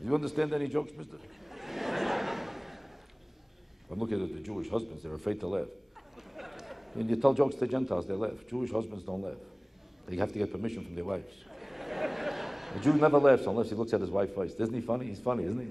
Do you understand any jokes, mister? I'm looking at the Jewish husbands, they're afraid to laugh. When you tell jokes to Gentiles, they laugh. Jewish husbands don't laugh. They have to get permission from their wives. A Jew never laughs unless he looks at his wife first. Isn't he funny? He's funny, isn't he?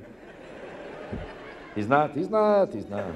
He's not, he's not, he's not.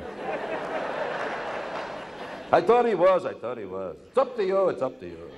I thought he was, I thought he was. It's up to you, it's up to you.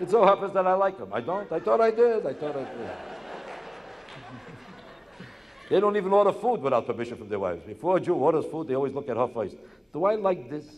It so happens that I like him. I don't, I thought I did, I thought I did. They don't even order food without permission from their wives. Before a Jew orders food, they always look at her first. Do I like this?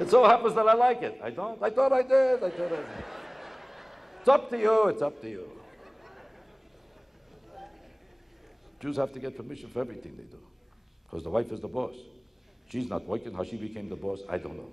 it so happens that I like it. I don't. I thought I did. I thought I did. It's up to you. It's up to you. Jews have to get permission for everything they do. Because the wife is the boss. She's not working. How she became the boss, I don't know.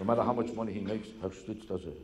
No matter how much money he makes, her stitch does it.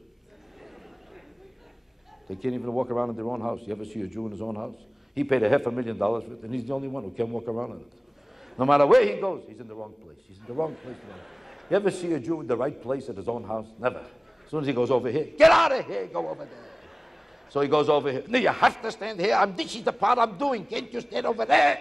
They can't even walk around in their own house. You ever see a Jew in his own house? He paid a half a million dollars for it, and he's the only one who can walk around in it. No matter where he goes, he's in the wrong place. He's in the wrong place. You ever see a Jew in the right place at his own house? Never. As soon as he goes over here, get out of here, go over there. So he goes over here. No, you have to stand here. I'm, this is the part I'm doing. Can't you stand over there?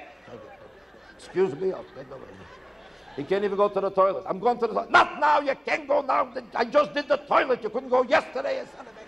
Excuse me, I'll stand over there. He can't even go to the toilet. I'm going to the toilet. Not now, you can't go now. I just did the toilet. You couldn't go yesterday. Son of a-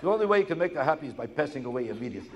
The only way you can make her happy is by passing away immediately.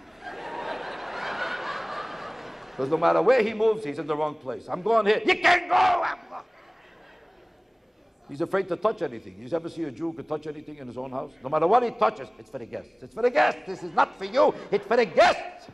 Because no matter where he moves, he's in the wrong place. I'm going here. You can't go. He's afraid to touch anything. You ever see a Jew could touch anything in his own house? No matter what he touches, it's for the guests. It's for the guests. This is not for you. It's for the guests.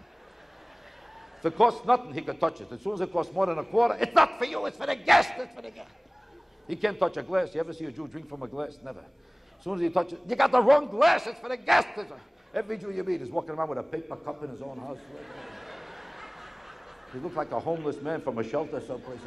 If it costs nothing, he can touch it. As soon as it costs more than a quarter, it's not for you. It's for the guests. It's for the guests. He can't touch a glass. You ever see a Jew drink from a glass? Never. As soon as he touches, you got the wrong glass. It's for the a- every Jew you meet is walking around with a paper cup in his own house. He looks like a homeless man from a shelter someplace.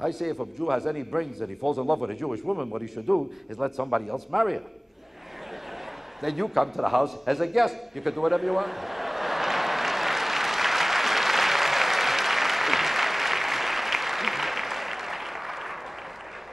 I say if a Jew has any brains and he falls in love with a Jewish woman, what he should do is let somebody else marry her. then you come to the house as a guest. You can do whatever you want.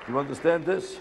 You understand this?